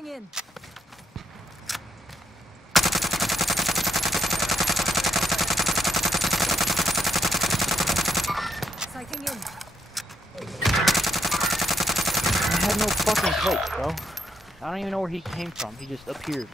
Sighting in. Sighting in. I had no fucking coach, bro. I don't even know where he came from. He just appeared.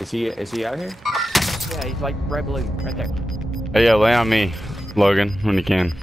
Is he is he out here? Yeah, he's like right below you, right there. Hey, yeah, lay on me, Logan, when you can.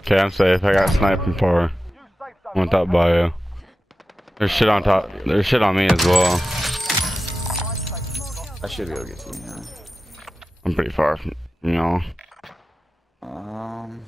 Okay, I'm safe. I got sniped from far. On top bio. There's shit on top. There's shit on me as well. I should be able to get to you now. I'm pretty far from y'all. Um,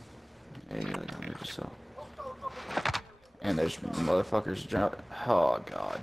yeah, like 100 or so. And there's motherfuckers jump. Oh god,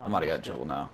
I might have got trouble now.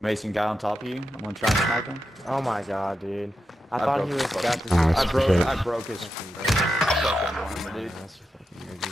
Mason guy on top of you. I'm gonna try and snipe him. Oh my god, dude. I, I thought he was fucking- got this. Oh, I that's broke. shit. I broke his fucking armor, dude. That's fucking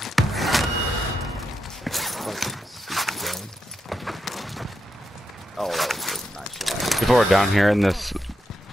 Oh, that was a nice shot. People are down here in this.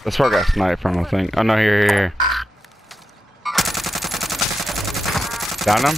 That's where I got sniped from, I think. Oh no, here, here, here. Down him?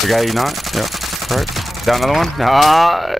The guy you not? Yep. Alright. Down another one? Ah!